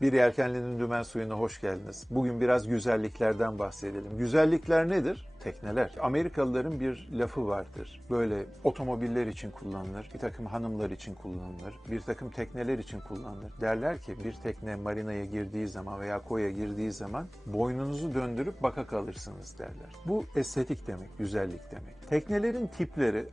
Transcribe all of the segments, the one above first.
Bir Yelkenli'nin Dümen Suyu'na hoş geldiniz. Bugün biraz güzelliklerden bahsedelim. Güzellikler nedir? Tekneler. Amerikalıların bir lafı vardır. Böyle otomobiller için kullanılır, bir takım hanımlar için kullanılır, bir takım tekneler için kullanılır. Derler ki bir tekne marinaya girdiği zaman veya koya girdiği zaman boynunuzu döndürüp baka kalırsınız derler. Bu estetik demek, güzellik demek. Teknelerin tipleri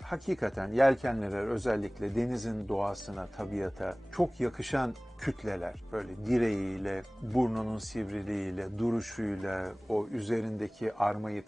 hakikaten yelkenliler özellikle denizin doğasına, tabiata çok yakışan kütleler. Böyle direğiyle, burnunun sivriliğiyle, duruşuyla, o üzerindeki armayı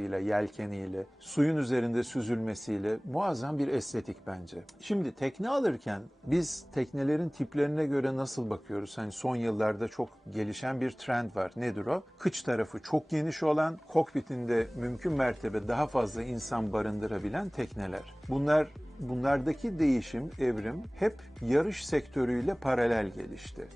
taşımasıyla, yelkeniyle, suyun üzerinde süzülmesiyle muazzam bir estetik bence. Şimdi tekne alırken biz teknelerin tiplerine göre nasıl bakıyoruz? Hani son yıllarda çok gelişen bir trend var. Nedir o? Kıç tarafı çok geniş olan, kokpitinde mümkün mertebe daha fazla insan barındırabilen tekneler. Bunlar bunlardaki değişim, evrim hep yarış sektörüyle paralel gelişti.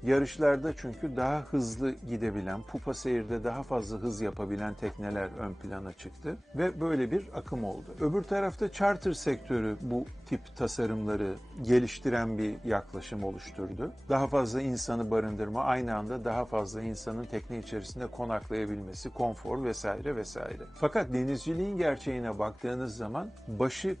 Yarışlarda çünkü daha hızlı gidebilen, pupa seyirde daha fazla hız yapabilen tekneler ön plana çıktı ve böyle bir akım oldu. Öbür tarafta charter sektörü bu tip tasarımları geliştiren bir yaklaşım oluşturdu. Daha fazla insanı barındırma, aynı anda daha fazla insanın tekne içerisinde konaklayabilmesi, konfor vesaire vesaire. Fakat denizciliğin gerçeğine baktığınız zaman başı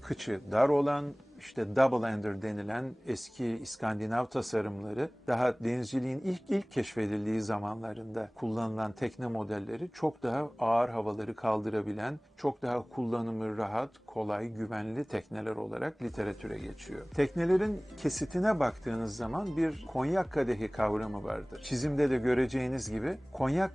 kıçı dar olan işte double ender denilen eski İskandinav tasarımları daha denizciliğin ilk ilk keşfedildiği zamanlarında kullanılan tekne modelleri çok daha ağır havaları kaldırabilen, çok daha kullanımı rahat, kolay, güvenli tekneler olarak literatüre geçiyor. Teknelerin kesitine baktığınız zaman bir konyak kadehi kavramı vardır. Çizimde de göreceğiniz gibi konyak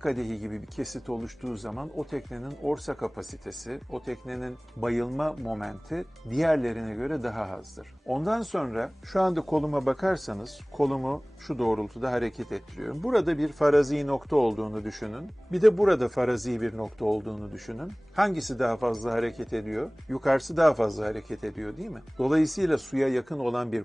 kadehi gibi bir kesit oluştuğu zaman o teknenin orsa kapasitesi, o teknenin bayılma momenti diğerlerine göre daha azdır. Ondan sonra şu anda koluma bakarsanız kolumu şu doğrultuda hareket ettiriyorum. Burada bir farazi nokta olduğunu düşünün. Bir de burada farazi bir nokta olduğunu düşünün. Hangisi daha fazla hareket ediyor? Yukarısı daha fazla hareket ediyor değil mi? Dolayısıyla suya yakın olan bir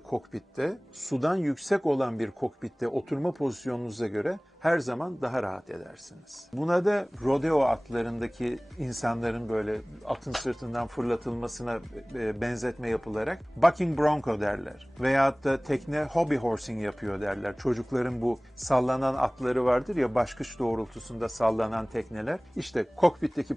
kokpitte, sudan yüksek olan bir kokpitte oturma pozisyonunuza göre her zaman daha rahat edersiniz. Buna da rodeo atlarındaki insanların böyle atın sırtından fırlatılmasına e, benzetme yapılarak bucking bronco derler. Veyahut da tekne hobby horsing yapıyor derler. Çocukların bu sallanan atları vardır ya başkış doğrultusunda sallanan tekneler. İşte kokpitteki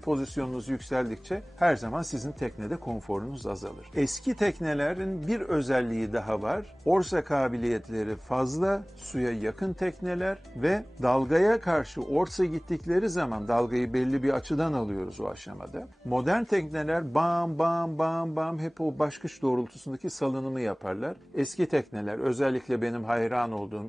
pozisyonunuz yükseldikçe her zaman sizin teknede konforunuz azalır. Eski teknelerin bir özelliği daha var. Orsa kabiliyetleri fazla, suya yakın tekneler ve dalgaya karşı orsa gittikleri zaman dalgayı belli bir açıdan alıyoruz o aşamada. Modern tekneler bam bam bam bam hep o başkış doğrultusundaki salınımı yaparlar. Eski tekneler özellikle benim hayran olduğum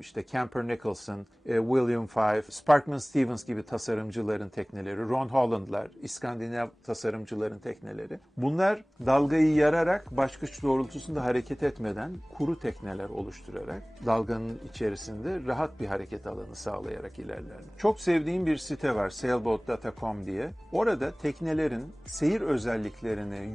işte Camper Nicholson, e, William Five, Sparkman Stevens gibi tasarımcıların tekneleri, Ron Holland'lar, İskandinav tasarımcıların tekneleri. Bunlar dalgayı yararak başkış doğrultusunda hareket etmeden kuru tekneler oluşturarak dalganın içerisinde rahat bir hareket alanı sağlayarak ilerlerler. Çok sevdiğim bir site var sailboat.com diye. Orada teknelerin seyir özelliklerini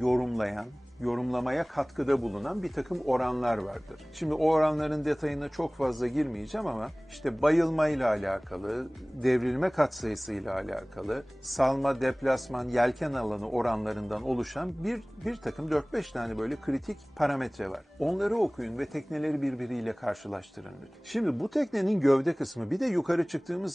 yorumlayan, yorumlamaya katkıda bulunan bir takım oranlar vardır. Şimdi o oranların detayına çok fazla girmeyeceğim ama işte bayılmayla alakalı, devrilme katsayısıyla alakalı, salma, deplasman, yelken alanı oranlarından oluşan bir, bir takım 4-5 tane böyle kritik parametre var. Onları okuyun ve tekneleri birbiriyle karşılaştırın lütfen. Şimdi bu teknenin gövde kısmı bir de yukarı çıktığımız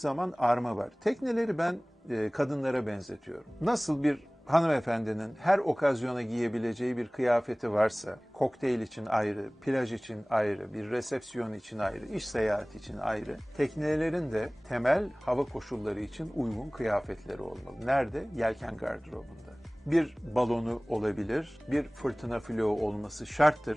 zaman arma var. Tekneleri ben e, kadınlara benzetiyorum. Nasıl bir hanımefendinin her okazyona giyebileceği bir kıyafeti varsa, kokteyl için ayrı, plaj için ayrı, bir resepsiyon için ayrı, iş seyahati için ayrı, teknelerin de temel hava koşulları için uygun kıyafetleri olmalı. Nerede? Yelken gardırobunda bir balonu olabilir, bir fırtına floğu olması şarttır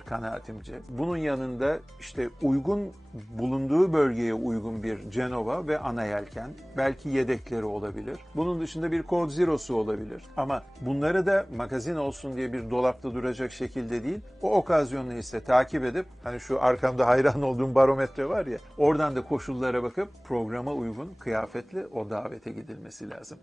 kanaatimce. Bunun yanında işte uygun bulunduğu bölgeye uygun bir Cenova ve ana yelken, belki yedekleri olabilir. Bunun dışında bir Code Zero'su olabilir. Ama bunları da magazin olsun diye bir dolapta duracak şekilde değil, o okazyonu ise takip edip, hani şu arkamda hayran olduğum barometre var ya, oradan da koşullara bakıp programa uygun kıyafetle o davete gidilmesi lazım.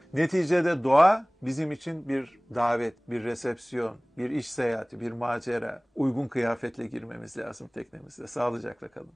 Neticede doğa bizim için bir davet, bir resepsiyon, bir iş seyahati, bir macera, uygun kıyafetle girmemiz lazım teknemizde. Sağlıcakla kalın.